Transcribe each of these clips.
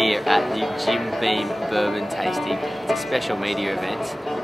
here at the Jim Beam Bourbon Tasting. It's a special media event.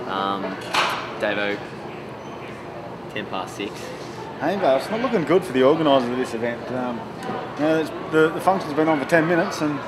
Um, Davo, 10 past 6. Hey, mate, it's not looking good for the organisers of this event. Um, you know, the, the function's been on for 10 minutes and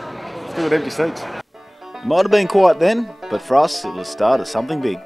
still got empty seats. It might have been quiet then, but for us, it was the start of something big.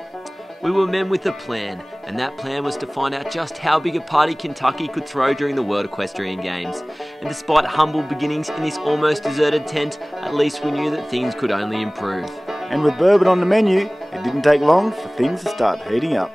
We were men with a plan, and that plan was to find out just how big a party Kentucky could throw during the World Equestrian Games. And despite humble beginnings in this almost deserted tent, at least we knew that things could only improve. And with bourbon on the menu, it didn't take long for things to start heating up.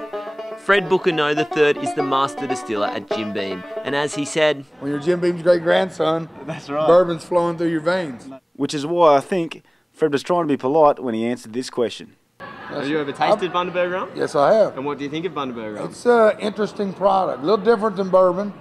Fred Booker Noe III is the master distiller at Jim Beam, and as he said, When you're Jim Beam's great grandson, That's right. bourbon's flowing through your veins. Which is why I think Fred was trying to be polite when he answered this question. Have you ever tasted Bundaberg rum? Yes, I have. And what do you think of Bundaberg rum? It's an interesting product, a little different than bourbon.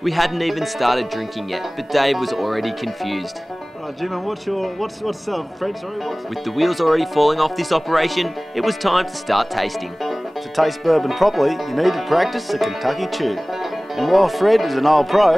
We hadn't even started drinking yet, but Dave was already confused. Right, Jim, and what's your what's what's uh, Fred? Sorry, what? With the wheels already falling off this operation, it was time to start tasting. To taste bourbon properly, you need to practice the Kentucky Chew. And while Fred is an old pro,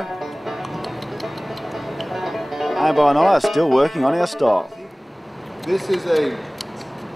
Ambo and I are still working on our style. This is a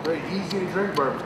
very easy to drink bourbon.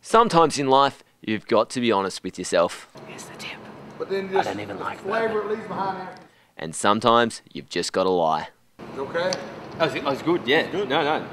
Sometimes in life, you've got to be honest with yourself. Here's the tip. But then just don't even the like flavor it leaves behind after. And sometimes you've just got to lie. Okay? I think that was good, yeah. Good. No, no.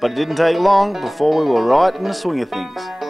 But it didn't take long before we were right in the swing of things.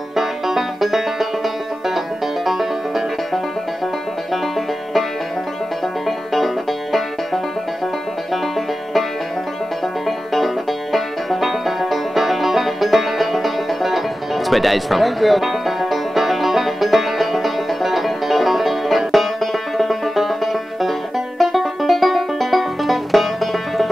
That's where Dave's from. Thank you.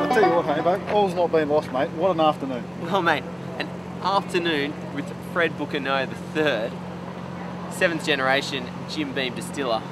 I'll tell you what, Hambo, all's not been lost, mate. What an afternoon. Well, mate, an afternoon with Fred Booker Noe the third, seventh generation Jim Beam distiller.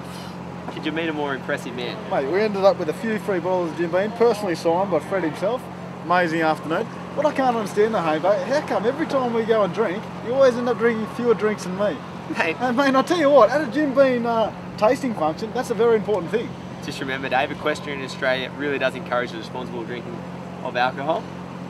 Could you meet a more impressive man? Mate, we ended up with a few free bottles of Jim Beam, personally signed by Fred himself. Amazing afternoon. What I can't understand though, Hambo, how come every time we go and drink, you always end up drinking fewer drinks than me? Mate, And mate, I'll tell you what, at a Jim Beam uh, tasting function, that's a very important thing. just remember, Dave, equestrian in Australia really does encourage the responsible drinking of alcohol.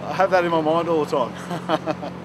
I have that in my mind all the time.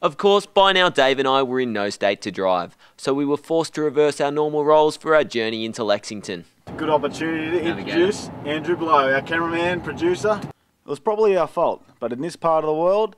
Of course, by now Dave and I were in no state to drive, so we were forced to reverse our normal roles for our journey into Lexington. Good opportunity to Navigator. introduce Andrew Blow, our cameraman, producer. It was probably our fault, but in this part of the world,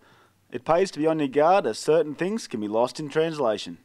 it pays to be on your guard as certain things can be lost in translation.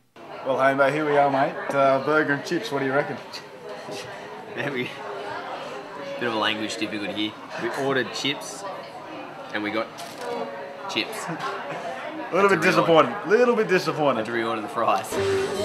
Well, Hambo, here we are, mate. Uh, burger and chips, what do you reckon? There we bit of a language difficulty here. We ordered chips and we got chips. A little bit disappointed. A little bit to disappointed. reorder the fries.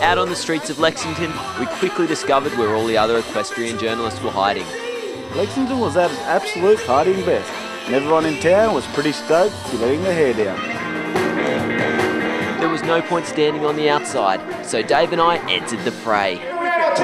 Out on the streets of Lexington, we quickly discovered where all the other equestrian journalists were hiding. Lexington was at its absolute partying best, and everyone in town was pretty stoked to be letting their hair down. There was no point standing on the outside, so Dave and I entered the fray. Let's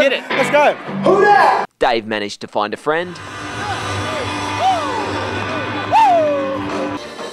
hit it. Let's go. Dave managed to find a friend,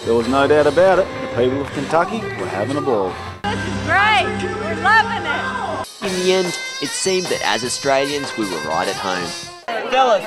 There was no doubt about it, the people of Kentucky were having a ball. This is Great! We're loving it! In the end, it seemed that as Australians, we were right at home. Fellas,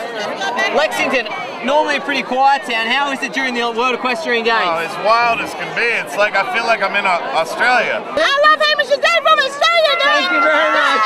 Lexington, normally a pretty quiet town. How is it during the World Equestrian Games? Oh, it's wild as can be. It's like I feel like I'm in uh, Australia. I love Hamish and Dave from Australia, guys! Thank you very much.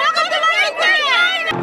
Welcome to Lexington!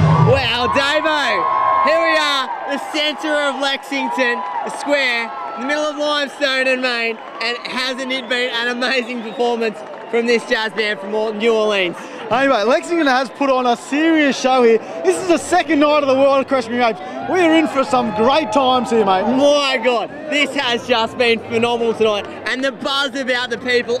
Wow, Davo! Here we are, the centre of Lexington, the square, in the middle of limestone and Main, and hasn't it been an amazing performance from this jazz band from New Orleans? Mate, Lexington has put on a serious show here. This is the second night of the World Equestrian Games. We are in for some great times here, mate. My God, this has just been phenomenal tonight. And the buzz about the people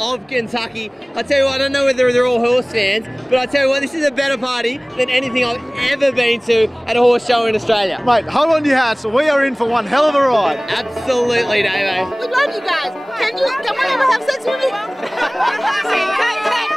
of Kentucky. I tell you what, I don't know whether they're all horse fans, but I tell you what, this is a better party than anything I've ever been to at a horse show in Australia. Mate, hold on to your hats. We are in for one hell of a ride. Absolutely, Davo. We love you guys. Can you, can we ever have sex with me?